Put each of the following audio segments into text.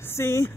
See,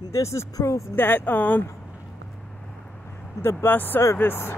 this is proof that um the bus service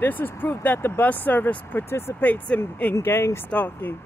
this is proof that the bus service participates in, in gang stalking.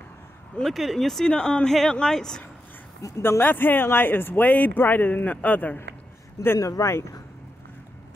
Look at you see the um headlights? The left headlight is way brighter than the other than the right.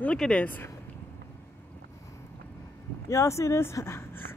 Look at this. Y'all see this?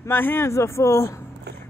My hands are full,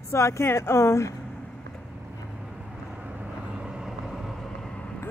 so I can't um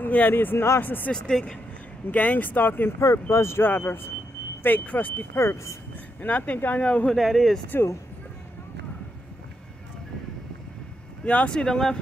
Yeah, these narcissistic, gang stalking perp bus drivers, fake crusty perps. And I think I know who that is too. Y'all see the left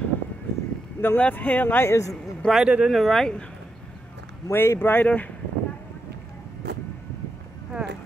the left headlight is brighter than the right? Way brighter. Hi.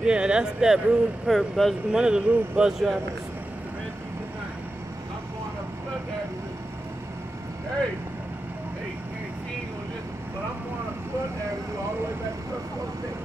Yeah, that's that rude per bus, one of the rude bus drivers. Hey, hey, hey, she ain't gonna listen, but I'm going to Flood Avenue all the way back to Flood State.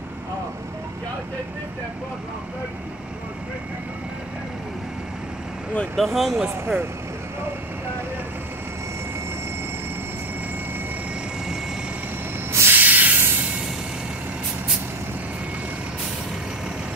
Y'all just missed that bus on 30. You want to straight back up Flood Avenue. Look, the homeless perp.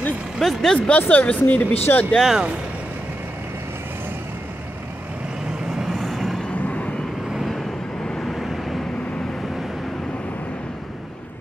This, this, this bus service need to be shut down.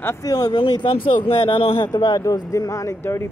I feel a relief. I'm so glad I don't have to ride those demonic, dirty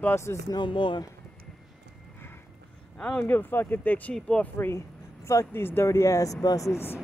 buses no more. I don't give a fuck if they're cheap or free. Fuck these dirty ass buses.